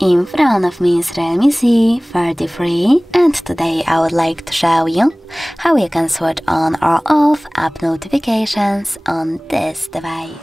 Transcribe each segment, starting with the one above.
In front of me is Realme C 33 and today I would like to show you how you can switch on or off app notifications on this device.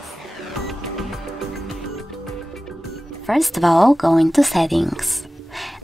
First of all, go into settings.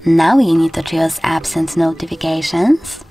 Now you need to choose apps and notifications.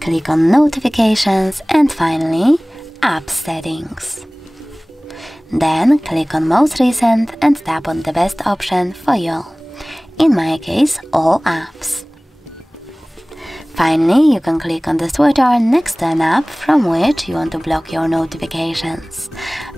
Click on notifications and finally app settings. Then click on most recent and tap on the best option for you. In my case, all apps. Finally, you can click on the switcher next to an app from which you want to block your notifications.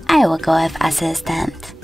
I will go with Assistant.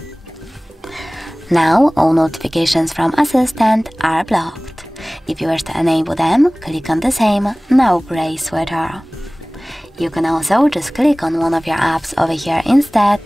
Now all notifications from Assistant are blocked. If you wish to enable them, click on the same Now Gray switcher. You can also just click on one of your apps over here instead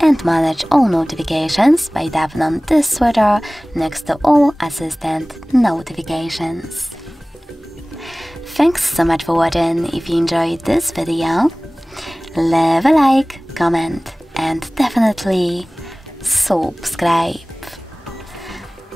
and manage all notifications by tapping on this switcher next to all assistant notifications. Thanks so much for watching. If you enjoyed this video, leave a like, comment and definitely subscribe.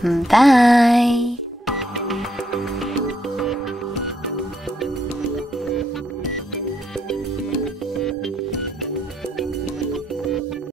Bye!